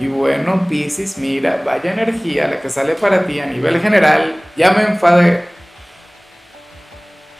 Y bueno, Piscis, mira, vaya energía la que sale para ti a nivel general. Ya me enfadé.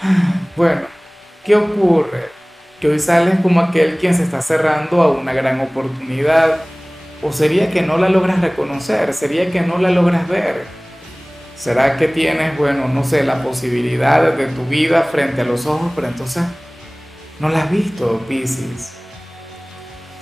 Bueno, ¿qué ocurre? Que hoy sales como aquel quien se está cerrando a una gran oportunidad. ¿O sería que no la logras reconocer? ¿Sería que no la logras ver? ¿Será que tienes, bueno, no sé, la posibilidad de tu vida frente a los ojos, pero entonces no la has visto, Piscis?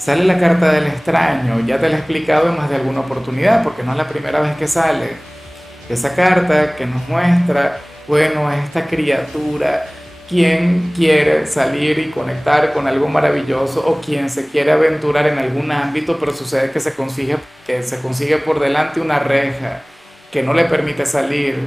Sale la carta del extraño, ya te la he explicado en más de alguna oportunidad, porque no es la primera vez que sale. Esa carta que nos muestra, bueno, a esta criatura, quien quiere salir y conectar con algo maravilloso o quien se quiere aventurar en algún ámbito, pero sucede que se consigue, que se consigue por delante una reja que no le permite salir,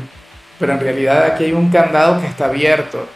pero en realidad aquí hay un candado que está abierto.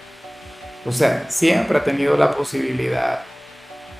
O sea, siempre ha tenido la posibilidad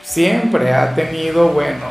siempre ha tenido, bueno,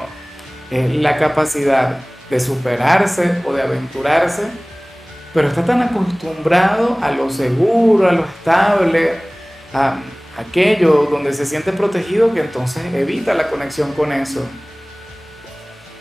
eh, la capacidad de superarse o de aventurarse, pero está tan acostumbrado a lo seguro, a lo estable, a aquello donde se siente protegido que entonces evita la conexión con eso.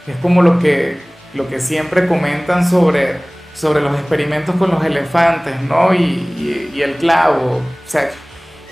Es como lo que, lo que siempre comentan sobre, sobre los experimentos con los elefantes, ¿no? Y, y el clavo. O sea,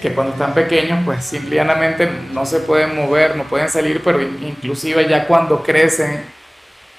que cuando están pequeños pues simplemente no se pueden mover, no pueden salir, pero inclusive ya cuando crecen,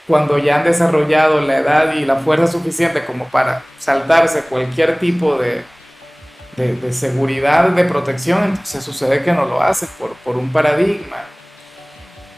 cuando ya han desarrollado la edad y la fuerza suficiente como para saltarse cualquier tipo de, de, seguridad, de protección, entonces sucede que no lo hacen por, por un paradigma.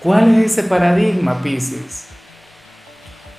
¿Cuál es ese paradigma, Pisces?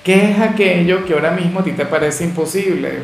¿Qué es aquello que ahora mismo a ti te parece imposible?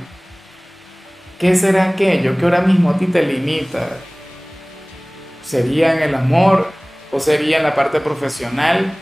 ¿Qué será aquello que ahora mismo a ti te limita? ¿Sería en el amor o sería en la parte profesional?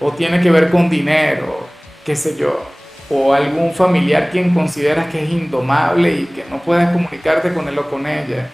O, tiene que ver con dinero, qué sé yo, o algún familiar quien consideras que es indomable y que no puedes comunicarte con él o con ella.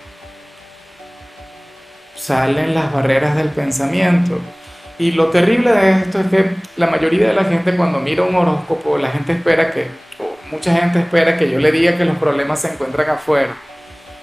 Salen las barreras del pensamiento. Y lo terrible de esto es que la mayoría de la gente cuando mira un horóscopo, la gente espera que, o mucha gente espera que yo le diga que los problemas se encuentran afuera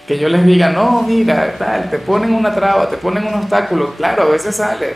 que yo les diga, no, mira, tal, te ponen una traba, te ponen un obstáculo, claro, a veces sale.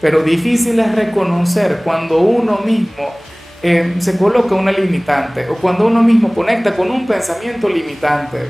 Pero difícil es reconocer cuando uno mismo eh, se coloca una limitante o cuando uno mismo conecta con un pensamiento limitante.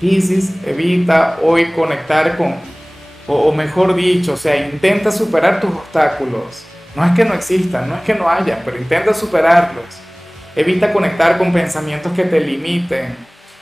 Piscis evita hoy conectar con, o, o mejor dicho, o sea, intenta superar tus obstáculos. No es que no existan, no es que no haya, pero intenta superarlos Evita conectar con pensamientos que te limiten.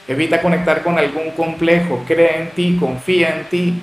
Evita conectar con algún complejo. Cree en ti, confía en ti.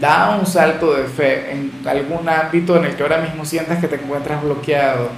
Da un salto de fe en algún ámbito en el que ahora mismo sientas que te encuentras bloqueado.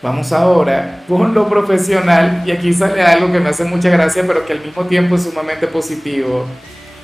Vamos ahora con lo profesional y aquí sale algo que me hace mucha gracia pero que al mismo tiempo es sumamente positivo.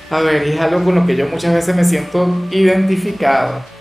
A ver, es algo con lo que yo muchas veces me siento identificado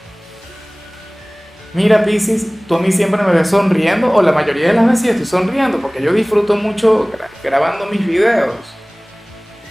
mira Piscis, tú a mí siempre me ves sonriendo, o la mayoría de las veces estoy sonriendo, porque yo disfruto mucho grabando mis videos.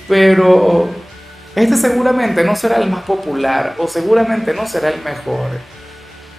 Pero este seguramente no será el más popular, o seguramente no será el mejor.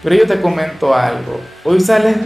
Pero yo te comento algo. Hoy sales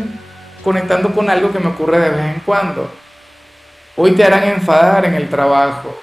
conectando con algo que me ocurre de vez en cuando. Hoy te harán enfadar en el trabajo.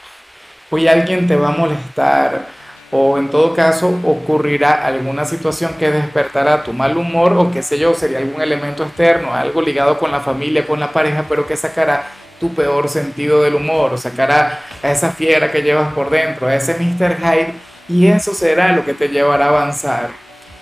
Hoy alguien te va a molestar o en todo caso ocurrirá alguna situación que despertará tu mal humor o qué sé yo, sería algún elemento externo, algo ligado con la familia, con la pareja, pero que sacará tu peor sentido del humor o sacará a esa fiera que llevas por dentro, a ese Mr. Hyde y eso será lo que te llevará a avanzar.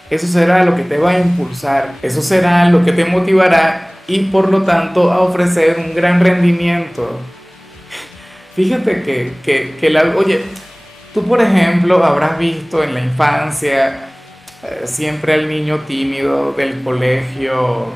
Eso será lo que te va a impulsar, eso será lo que te motivará y por lo tanto a ofrecer un gran rendimiento. Fíjate que, que, que la, oye, Tú, por ejemplo, habrás visto en la infancia eh, siempre al niño tímido del colegio,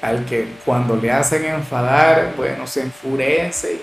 al que cuando le hacen enfadar, bueno, se enfurece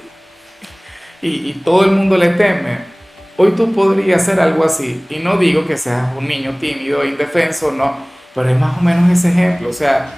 y, y, todo el mundo le teme. Hoy tú podrías hacer algo así, y no digo que seas un niño tímido indefenso, no, pero es más o menos ese ejemplo, o sea,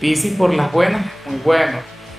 Piscis por las buenas es muy bueno,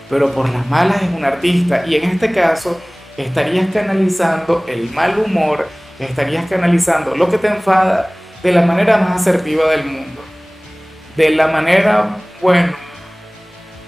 pero por las malas es un artista. Y en este caso estarías canalizando el mal humor, estarías canalizando lo que te enfada de la manera más asertiva del mundo. De la manera, bueno,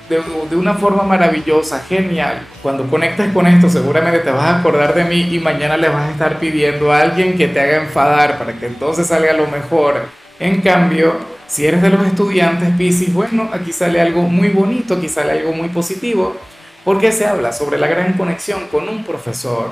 de, de, una forma maravillosa, genial. Cuando conectes con esto, seguramente te vas a acordar de mí y mañana le vas a estar pidiendo a alguien que te haga enfadar para que entonces salga lo mejor. En cambio, si eres de los estudiantes Piscis, bueno, aquí sale algo muy bonito, aquí sale algo muy positivo, porque se habla sobre la gran conexión con un profesor,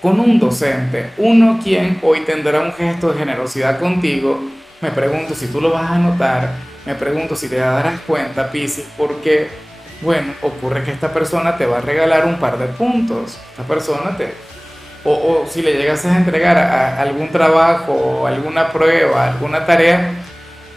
con un docente, uno quien hoy tendrá un gesto de generosidad contigo. Me pregunto si tú lo vas a notar, me pregunto si te darás cuenta, Piscis, porque, bueno, ocurre que esta persona te va a regalar un par de puntos. Esta persona te... O, o si le llegas a entregar algún trabajo, alguna prueba, alguna tarea,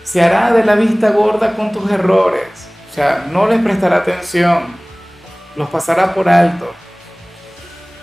se hará de la vista gorda con tus errores. O sea, no les prestará atención, los pasará por alto.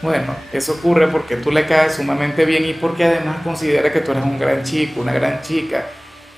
Bueno, eso ocurre porque tú le caes sumamente bien y porque además considera que tú eres un gran chico, una gran chica.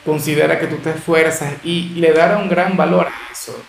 Considera que tú te esfuerzas y le dará un gran valor a eso.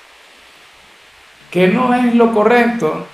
Que no es lo correcto,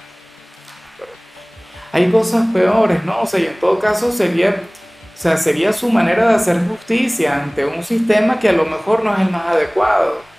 hay cosas peores, ¿no? O sea, y en todo caso sería, o sea, sería su manera de hacer justicia ante un sistema que a lo mejor no es el más adecuado.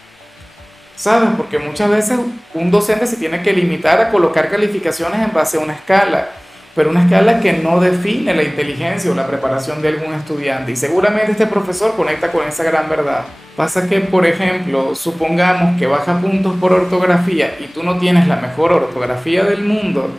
¿Sabes? Porque muchas veces un docente se tiene que limitar a colocar calificaciones en base a una escala, pero una escala que no define la inteligencia o la preparación de algún estudiante. Y seguramente este profesor conecta con esa gran verdad. Pasa que, por ejemplo, supongamos que baja puntos por ortografía y tú no tienes la mejor ortografía del mundo,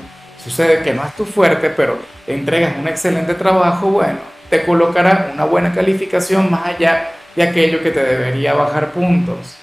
sucede que no es tu fuerte, pero entregas un excelente trabajo, bueno, te colocará una buena calificación más allá de aquello que te debería bajar puntos.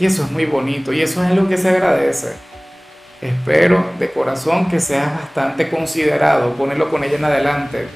Y eso es muy bonito y eso es lo que se agradece. Espero de corazón que seas bastante considerado, ponerlo con ella en adelante.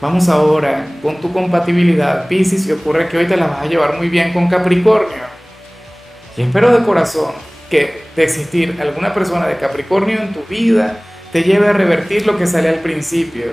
Vamos ahora con tu compatibilidad, Pisces, y ocurre que hoy te la vas a llevar muy bien con Capricornio. Y espero de corazón que de existir alguna persona de Capricornio en tu vida, te lleve a revertir lo que sale al principio.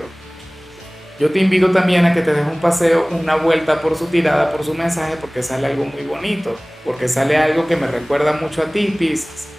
Yo te invito también a que te des un paseo, una vuelta por su tirada, por su mensaje, porque sale algo muy bonito, porque sale algo que me recuerda mucho a ti, Pisces.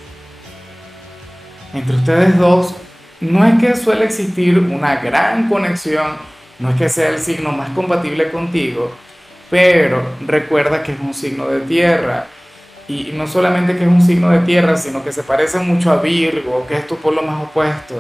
Entre ustedes dos, no es que suele existir una gran conexión, no es que sea el signo más compatible contigo, pero recuerda que es un signo de tierra. Y no solamente que es un signo de tierra, sino que se parece mucho a Virgo, que es tu polo más opuesto.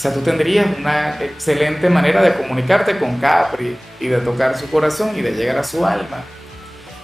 O sea, tú tendrías una excelente manera de comunicarte con Capri y de tocar su corazón y de llegar a su alma.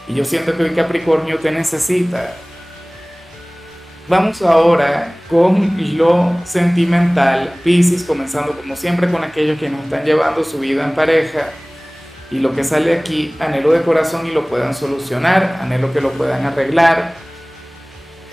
Y yo siento que hoy Capricornio te necesita. Vamos ahora con lo sentimental, Pisces, comenzando como siempre con aquellos que nos están llevando su vida en pareja. Y lo que sale aquí, anhelo de corazón y lo puedan solucionar, anhelo que lo puedan arreglar.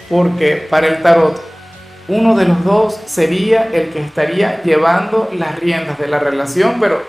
Porque para el tarot, uno de los dos sería el que estaría llevando las riendas de la relación, pero,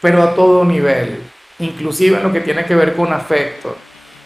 pero a todo nivel, inclusive en lo que tiene que ver con afecto.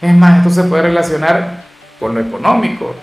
Es más, esto se puede relacionar con lo económico,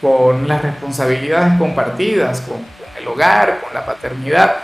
con las responsabilidades compartidas, con, el hogar, con la paternidad,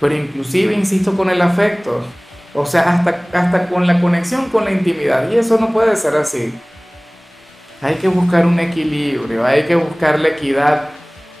pero inclusive, insisto, con el afecto. O sea, hasta, hasta con la conexión con la intimidad. Y eso no puede ser así. Hay que buscar un equilibrio, hay que buscar la equidad.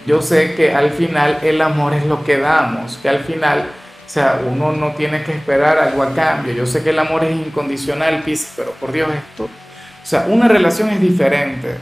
Yo sé que al final el amor es lo que damos, que al final, o sea, uno no tiene que esperar algo a cambio. Yo sé que el amor es incondicional, Pisces, pero por Dios esto. O sea, una relación es diferente.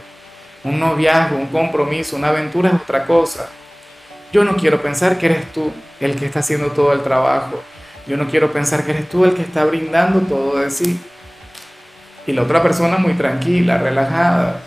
Un noviazgo, un compromiso, una aventura es otra cosa. Yo no quiero pensar que eres tú el que está haciendo todo el trabajo. Yo no quiero pensar que eres tú el que está brindando todo de sí. Y la otra persona muy tranquila, relajada.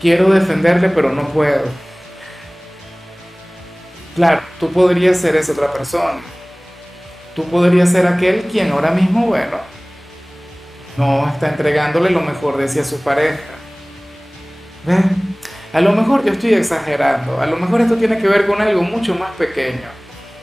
Quiero defenderle, pero no puedo. Claro, tú podrías ser esa otra persona. Tú podrías ser aquel quien ahora mismo, bueno, no está entregándole lo mejor de sí a su pareja. ¿Ves? A lo mejor yo estoy exagerando. A lo mejor esto tiene que ver con algo mucho más pequeño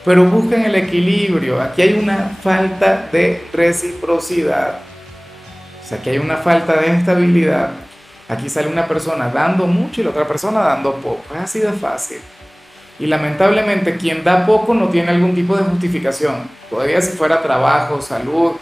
pero busquen el equilibrio. Aquí hay una falta de reciprocidad. O sea, aquí hay una falta de estabilidad. Aquí sale una persona dando mucho y la otra persona dando poco. Es así de fácil. Y lamentablemente quien da poco no tiene algún tipo de justificación. Todavía si fuera trabajo, salud,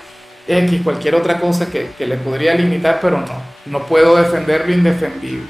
X, cualquier otra cosa que, que le podría limitar, pero no. No puedo defender lo indefendible.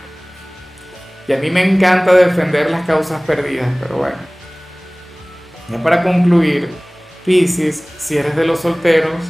Y a mí me encanta defender las causas perdidas, pero bueno. Ya para concluir, Piscis, si eres de los solteros,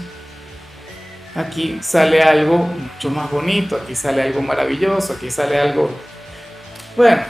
aquí sale algo mucho más bonito, aquí sale algo maravilloso, aquí sale algo, bueno,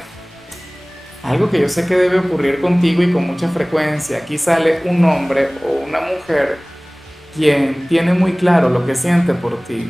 algo que yo sé que debe ocurrir contigo y con mucha frecuencia. Aquí sale un hombre o una mujer quien tiene muy claro lo que siente por ti.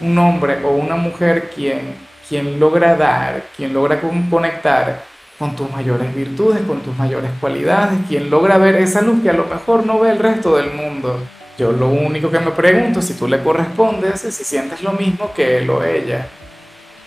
Un hombre o una mujer quien, quien logra dar, quien logra conectar con tus mayores virtudes, con tus mayores cualidades, quien logra ver esa luz que a lo mejor no ve el resto del mundo. Yo lo único que me pregunto es si tú le correspondes, si sientes lo mismo que él o ella.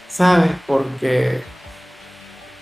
¿Sabes? Porque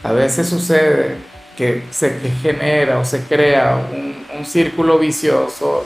a veces sucede que se genera o se crea un, círculo vicioso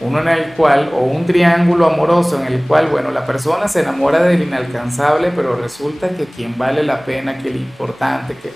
uno en el cual, o un triángulo amoroso en el cual, bueno, la persona se enamora del inalcanzable, pero resulta que quien vale la pena, que el importante, que,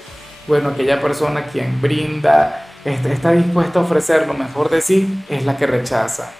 bueno, aquella persona quien brinda, está, está dispuesta a ofrecer lo mejor de sí, es la que rechaza.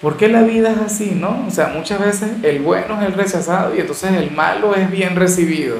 ¿Por qué la vida es así, no? O sea, muchas veces el bueno es el rechazado y entonces el malo es bien recibido.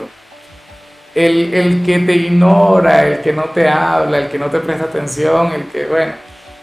El, el que te ignora, el que no te habla, el que no te presta atención, el que, bueno,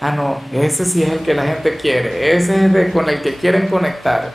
ah, no, ese sí es el que la gente quiere, ese es con el que quieren conectar.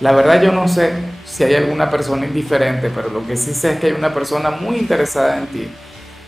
La verdad yo no sé si hay alguna persona indiferente, pero lo que sí sé es que hay una persona muy interesada en ti.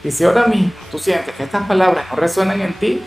Y si ahora mismo tú sientes que estas palabras no resuenan en ti,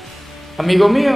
amigo mío,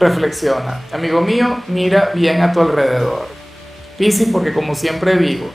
reflexiona. Amigo mío, mira bien a tu alrededor. Piscis, porque como siempre digo,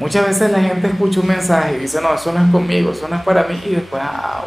muchas veces la gente escucha un mensaje y dice, no, eso no es conmigo, eso no es para mí, y después, ah,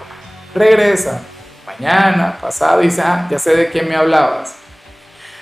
regresa mañana, pasado, y dice, ah, ya sé de quién me hablabas.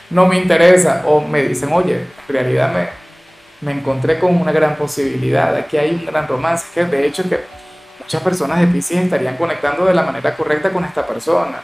No me interesa. O me dicen, oye, en realidad me, me encontré con una gran posibilidad, aquí hay un gran romance, que de hecho que muchas personas de Pisces estarían conectando de la manera correcta con esta persona.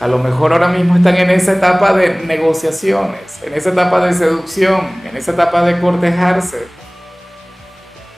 A lo mejor ahora mismo están en esa etapa de negociaciones, en esa etapa de seducción, en esa etapa de cortejarse.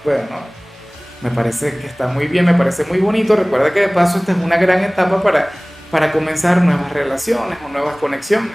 Bueno, me parece que está muy bien, me parece muy bonito. Recuerda que de paso esta es una gran etapa para para comenzar nuevas relaciones o nuevas conexiones.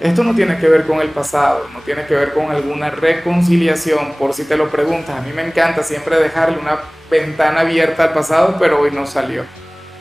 Esto no tiene que ver con el pasado, no tiene que ver con alguna reconciliación, por si te lo preguntas. A mí me encanta siempre dejarle una ventana abierta al pasado, pero hoy no salió.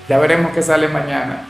Ya veremos qué sale mañana.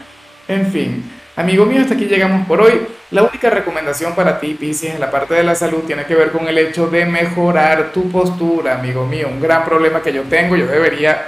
En fin, amigo mío, hasta aquí llegamos por hoy. La única recomendación para ti, Pisces, en la parte de la salud tiene que ver con el hecho de mejorar tu postura, amigo mío. Un gran problema que yo tengo, yo debería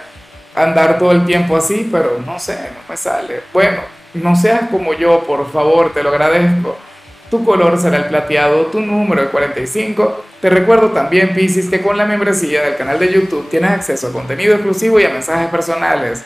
andar todo el tiempo así, pero no sé, no me sale. Bueno, no seas como yo, por favor, te lo agradezco. Tu color será el plateado, tu número el 45. Te recuerdo también, Piscis, que con la membresía del canal de YouTube tienes acceso a contenido exclusivo y a mensajes personales.